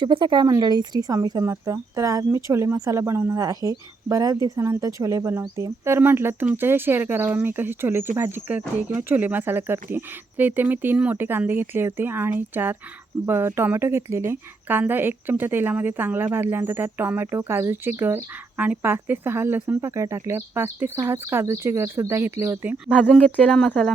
शुभ सकाळ मंडळी श्री स्वामी समर्थ. तर आज मी छोले मसाला बनवणार आहे. बऱ्याच दिवसानंतर छोले बनवते. तर म्हटलं तुमच्याही शेअर करावं. मी कशी छोलेची भाजी करते किंवा छोले मसाला करते. तर इथे मी तीन मोठे कांदे घेतले होते आणि चार ब टॉमॅटो घेतलेले. कांदा एक चमचा तेलामध्ये चांगला भाजल्यानंतर त्यात टॉमॅटो काजूची गर आणि पाच ते सहा लसूण पाकळ्या टाकल्या. पाच ते सहाच काजूचे गरसुद्धा घेतले होते. भाजून घेतलेला मसाला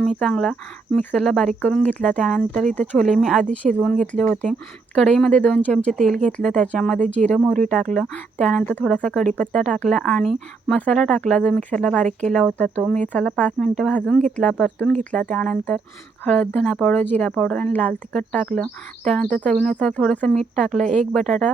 मी चांगला मिक्सरला बारीक करून घेतला. त्यानंतर इथे छोले मी आधी शिजवून घेतले होते. कढईमध्ये दोन चमचे तेल घेतलं. त्याच्यामध्ये जिरं मोहरी टाकलं. त्यानंतर थोडासा कढीपत्ता टाकला आणि मसाला टाकला जो मिक्सरला बारीक केला होता. तो मसाला पाच मिनटं भाजून घेतला परतून घेतला. त्यानंतर हळद धणा पावडर जिरा पावडर आणि लाल तिखट टाकलं. त्यानंतर चवीनुसार थोडंसं मीठ टाकलं. एक बटाटा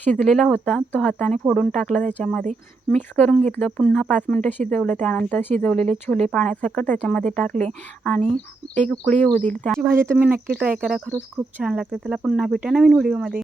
शिजलेला होता. तो हाताने फोडून टाकला त्याच्यामध्ये. मिक्स करून घेतलं. पुन्हा पाच मिनटं शिजवलं. त्यानंतर शिजवलेले छोले पाण्यासकट त्याच्यामध्ये टाकले. आणि एक उकळी येऊ दिली. त्याची भाजी तुम्ही नक्की ट्राय करा. खरंच खूप छान लागते. त्याला पुन्हा भेटूया नवीन व्हिडिओमध्ये.